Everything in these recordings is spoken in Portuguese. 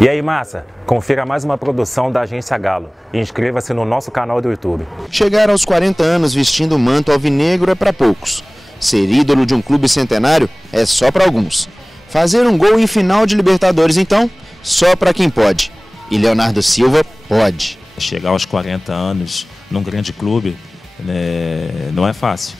E aí, massa? Confira mais uma produção da Agência Galo e inscreva-se no nosso canal do YouTube. Chegar aos 40 anos vestindo o manto alvinegro é para poucos. Ser ídolo de um clube centenário é só para alguns. Fazer um gol em final de Libertadores, então, só para quem pode. E Leonardo Silva pode. Chegar aos 40 anos num grande clube né, não é fácil.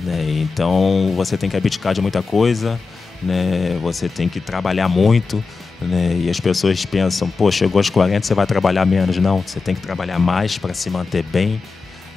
Né? Então você tem que abdicar de muita coisa, né? você tem que trabalhar muito. Né? E as pessoas pensam, pô, chegou aos 40, você vai trabalhar menos. Não, você tem que trabalhar mais para se manter bem,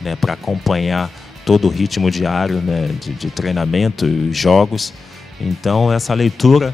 né? para acompanhar todo o ritmo diário né? de, de treinamento e jogos. Então, essa leitura,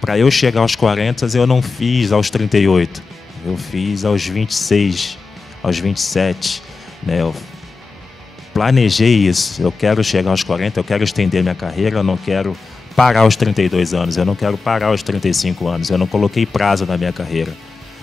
para eu chegar aos 40, eu não fiz aos 38, eu fiz aos 26, aos 27. Né? Eu planejei isso. Eu quero chegar aos 40, eu quero estender minha carreira, eu não quero parar aos 32 anos, eu não quero parar aos 35 anos, eu não coloquei prazo na minha carreira.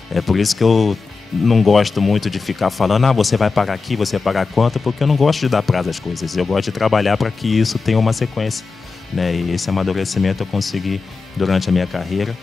É por isso que eu não gosto muito de ficar falando, ah, você vai parar aqui, você vai parar quanto, porque eu não gosto de dar prazo às coisas. Eu gosto de trabalhar para que isso tenha uma sequência. Né? E esse amadurecimento eu consegui durante a minha carreira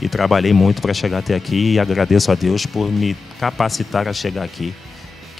e trabalhei muito para chegar até aqui e agradeço a Deus por me capacitar a chegar aqui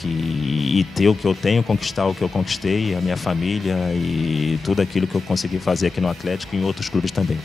que, e ter o que eu tenho, conquistar o que eu conquistei, a minha família e tudo aquilo que eu consegui fazer aqui no Atlético e em outros clubes também.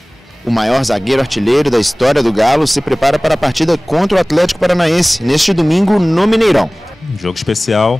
O maior zagueiro artilheiro da história do Galo se prepara para a partida contra o Atlético Paranaense neste domingo no Mineirão. Um jogo especial,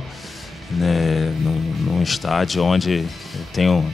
né, num, num estádio onde eu tenho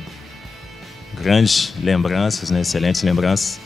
grandes lembranças, né, excelentes lembranças.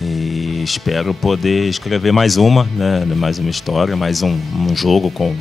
E espero poder escrever mais uma, né, mais uma história, mais um, um jogo com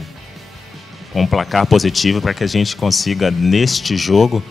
com um placar positivo para que a gente consiga, neste jogo,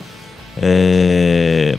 é,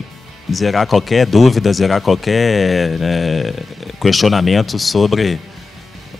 zerar qualquer dúvida, zerar qualquer né, questionamento sobre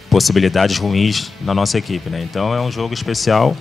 possibilidades ruins na nossa equipe. Né? Então é um jogo especial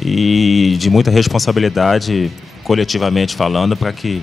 e de muita responsabilidade, coletivamente falando, para que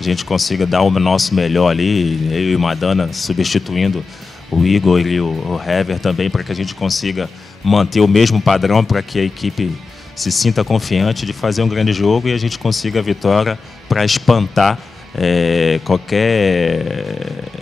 a gente consiga dar o nosso melhor ali, eu e Madana substituindo o Igor e o Hever também, para que a gente consiga manter o mesmo padrão para que a equipe se sinta confiante de fazer um grande jogo e a gente consiga a vitória para espantar é, qualquer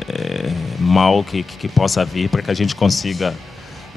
é, mal que, que, possa vir para que a gente consiga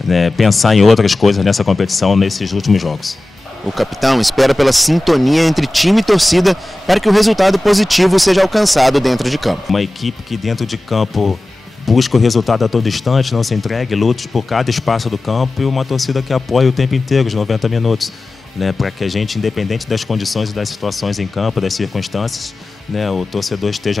né, pensar em outras coisas nessa competição nesses últimos jogos. O capitão espera pela sintonia entre time e torcida para que o resultado positivo seja alcançado dentro de campo. Uma equipe que dentro de campo busca o resultado a todo instante, não se entregue, lute por cada espaço do campo e uma torcida que apoie o tempo inteiro, os 90 minutos. Né, para que a gente, independente das condições e das situações em campo, das circunstâncias, né, o torcedor esteja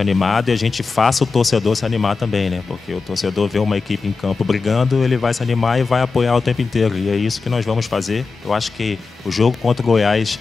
animado e a gente faça o torcedor se animar também, né, porque o torcedor vê uma equipe em campo brigando, ele vai se animar e vai apoiar o tempo inteiro. E é isso que nós vamos fazer. Eu acho que o jogo contra o Goiás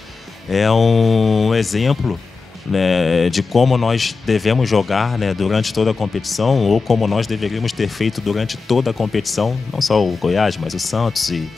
é um exemplo né, de como nós devemos jogar né, durante toda a competição ou como nós deveríamos ter feito durante toda a competição, não só o Goiás, mas o Santos e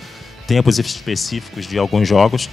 tempos específicos de alguns jogos,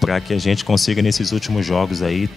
para que a gente consiga nesses últimos jogos aí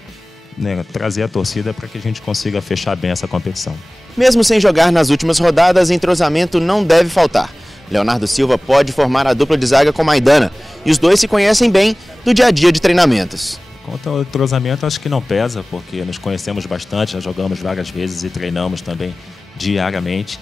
né, trazer a torcida para que a gente consiga fechar bem essa competição. Mesmo sem jogar nas últimas rodadas, entrosamento não deve faltar. Leonardo Silva pode formar a dupla de zaga com Maidana e os dois se conhecem bem do dia a dia de treinamentos. Quanto ao entrosamento, acho que não pesa, porque nos conhecemos bastante, já jogamos várias vezes e treinamos também diariamente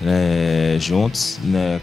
né, juntos. Né.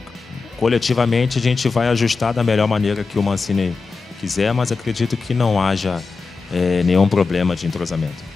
Coletivamente, a gente vai ajustar da melhor maneira que o Mancini quiser, mas acredito que não haja é, nenhum problema de entrosamento.